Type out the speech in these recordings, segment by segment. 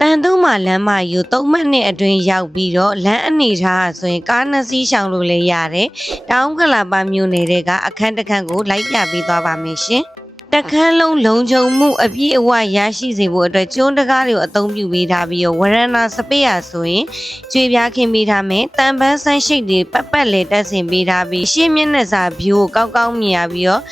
တန်တုံးမှာလမ်းမယူသုံးမှတ်နဲ့အတွင်းရောက်ပြီးတော့လမ်းအနေထားဆိုရင်ကားနှစ်စီးရှောင်လို့လည်းရတယ်။တောင်ကလာပါမြို့နယ်တဲ့ကအခန်းတစ်ခန်းကိုလိုက်ပြပေးသွားပါမယ်ရှင်။တခန်းလုံးလုံခြုံမှုအပြည့်အဝရရှိစေဖို့အတွက်ကျွန်းတကားတွေကိုအသုံးပြုပေးထားပြီးတော့ဝရဏာစပေးရဆိုရင်ကျွေပြားခင်းပေးထားမယ်။တန်ပန်းဆန်းရှိတ်တွေပတ်ပတ်လေတက်ဆင်ပေးထားပြီးရှင်းမျက်နှာစာဖြူကိုကောက်ကောက်မြင်ရပြီးတော့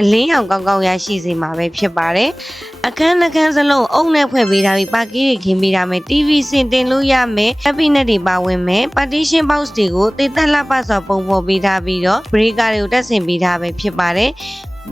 အလင်းရောင်ကောက်ကောက်ရရှိစေမှာပဲဖြစ်ပါတယ်။အခန်းနှခန်းစလုံးအုံနဲ့ဖွဲ့ပေးထားပြီးပါကီးတွေခင်းပေးထားမယ် TV စင်တင်လို့ရမယ် cabinet တွေပါဝင်မယ် partition box တွေကိုတေးသက်လှပစွာပုံဖော်ပေးထားပြီးတော့ breaker တွေကိုတက်ဆင်ပေးထားပဲဖြစ်ပါတယ်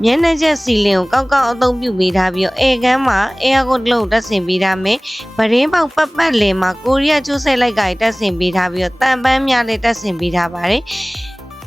မျက်နှာချက်စီလင်ကိုကောက်ကောက်အသုံးပြုပေးထားပြီးတော့အေကန်းမှာ air con တစ်လုံးတက်ဆင်ပေးထားမယ်ဗရင်းပေါက်ပတ်ပတ်လည်မှာကိုရီးယားကျိုးဆက်လိုက်ကတက်ဆင်ပေးထားပြီးတော့တန်ပန်းများလည်းတက်ဆင်ပေးထားပါတယ်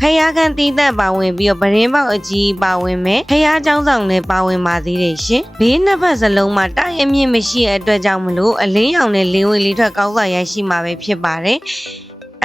ဖယားကန်တီးတန့်ပါဝင်ပြီးတော့ဗရင်ပေါက်အကြီးပါဝင်မယ်ဖယားเจ้าဆောင်လည်းပါဝင်ပါသေးတယ်ရှင်ဘေးနှစ်ဖက်စလုံးမှာတိုက်အမြင့်မရှိတဲ့အတွက်ကြောင့်မလို့အလင်းရောင်နဲ့လေးဝင်လေးထွက်ကောင်းစွာရရှိမှာပဲဖြစ်ပါတယ်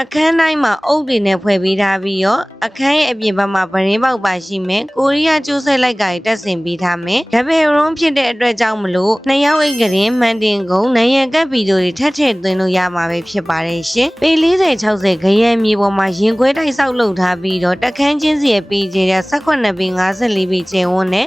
အခန်းတိုင်းမှာအုပ်တွေနဲ့ဖွဲ့ပေးထားပြီးတော့အခန်းရဲ့အပြင်ဘက်မှာဗရင်ပေါက်ပါရှိမယ်ကိုရီးယားကျိုးဆက်လိုက်ကကြီးတက်ဆင်ပေးထားမယ်ဒဘယ်ရွန်ဖြစ်တဲ့အတွက်ကြောင့်မလို့နှစ်ယောက်အိတ်ကရင်မှန်တင်ကုန်နရံကပ်ဗီဒီယိုတွေထပ်ထည့်သွင်းလို့ရမှာပဲဖြစ်ပါတယ်ရှင်ပေ40 60ခရဲမြေပေါ်မှာရင်ခွဲတိုက်ဆောက်လုပ်ထားပြီးတော့တက်ခန်းချင်းစီရဲ့ပေကျတဲ့18ပေ54ပေကျင်းဝန်းနဲ့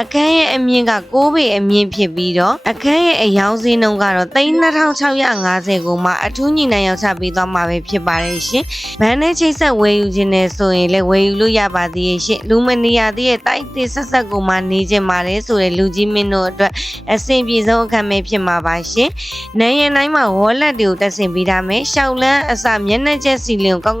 အခန်းရဲ့အမြင့်က6ပေအမြင့်ဖြစ်ပြီးတော့အခန်းရဲ့အယောင်စင်းနှုန်းကတော့3650ကိုမှအထူးညီနိုင်ရောက်ချပေးသွားမှာပဲဖြစ်ပါတယ်ရှင်။ဗန်းနဲ့ချိတ်ဆက်ဝယ်ယူခြင်းနဲ့ဆိုရင်လည်းဝယ်ယူလို့ရပါသေးရဲ့ရှင်။လူမနေရသေးရဲ့တိုက်တစ်ဆက်ဆက်ကိုမှနေခြင်းပါတယ်ဆိုတဲ့လူကြီးမင်းတို့အတွက်အဆင်ပြေဆုံးအခန်းပဲဖြစ်မှာပါရှင်။နိုင်ရန်တိုင်းမှာဝေါ်လက်တွေကိုတက်ဆင်ပေးထားမယ်။ရှောက်လန်းအစမျက်နှာချက်စီလင်ကိုကောင်း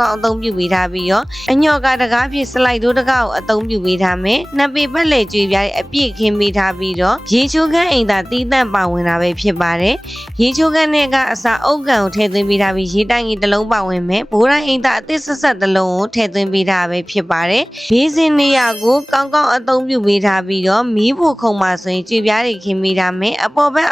ကောင်းအသုံးပြုပေးထားပြီးတော့အညော့ကတကားဖြစ်စလိုက်တို့တကားကိုအသုံးပြုပေးထားမယ်။နှစ်ပေပတ်လေကျွေးပြားတဲ့အပြည့်ခင်းပေးထားပြီးတော့ရေချိုးခန်းအိမ်သာတီးတန့်ပါဝင်တာပဲဖြစ်ပါတယ်။ရေချိုးခန်းနဲ့ကအစအုတ်ကန်ကိုထည့်သွင်းပေးထားပြီးရေတိုင်ကြီးတစ်လုံးပါဝင်မယ်။ဘိုးတိုင်းအိမ်သာအသစ်ဆက်ဆက်တစ်လုံးကိုထည့်သွင်းပေးထားပဲဖြစ်ပါတယ်။ဘေးစင်နေရာကိုကောင်းကောင်းအသုံးပြုပေးထားပြီးတော့မီးဖို့ခုံမှာဆိုရင်ကျွေးပြားတွေခင်းပေးထားမယ်။အပေါ်ဘက်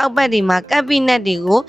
အောက်ဘက်တွေမှာကပ်ပိနက်တွေကို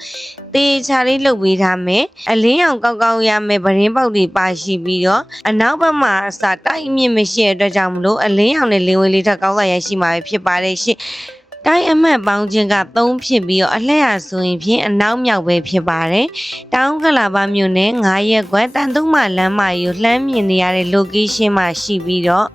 တေချာလေးလုပ်ပေးထားမယ်။အလင်းရောင်ကောင်းကောင်းရမယ်ဗရင်ပေါက်တွေပါရှိပြီးတော့အနောက်ဘက်မှာအစာတိုက်အမြင့်မရှိတဲ့အတွက်ကြောင့်မလို့အလင်းရောင်နဲ့လင်းဝေးလေးထပ်ကောင်းစွာရရှိမှာပဲဖြစ်ပါတယ်ရှင်။ တိုင်းအမတ်ပေါင်းခြင်းက3ဖြစ်ပြီးတော့အလှည့်ရဆိုရင်ဖြင့်အနောက်မြောက်ပဲဖြစ်ပါတယ်။တောင်ကလာပါမြို့နယ်9ရက်ကွက်တန်တုံးမလမ်းမကြီးကိုလှမ်းမြင်နေရတဲ့ location မှာရှိပြီးတော့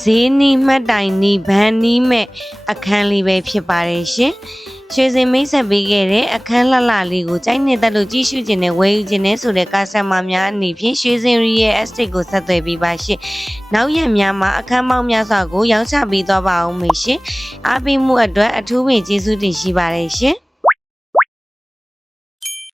ဈေးနီးမှတ်တိုင်နီးဗန်နီးမဲ့အခန်းလေးပဲဖြစ်ပါတယ်ရှင်။ ရွှေစင်မိတ်ဆက်ပေးခဲ့တဲ့အခန်းလှလှလေးကိုကြိုက်နေတဲ့လို့ကြည့်ရှုခြင်းနဲ့ဝယ်ယူခြင်းနဲ့ဆိုတဲ့ကာဆန်မာများအနေဖြင့်ရွှေစင်ရီရဲ့ estate ကိုဆက်သွယ်ပေးပါရှင်။နောက်ရက်များမှာအခန်းပေါင်းများစွာကိုရောင်းချပေးသွားပါအောင်မေရှင်။အားပေးမှုအတွက်အထူးပင်ကျေးဇူးတင်ရှိပါတယ်ရှင်။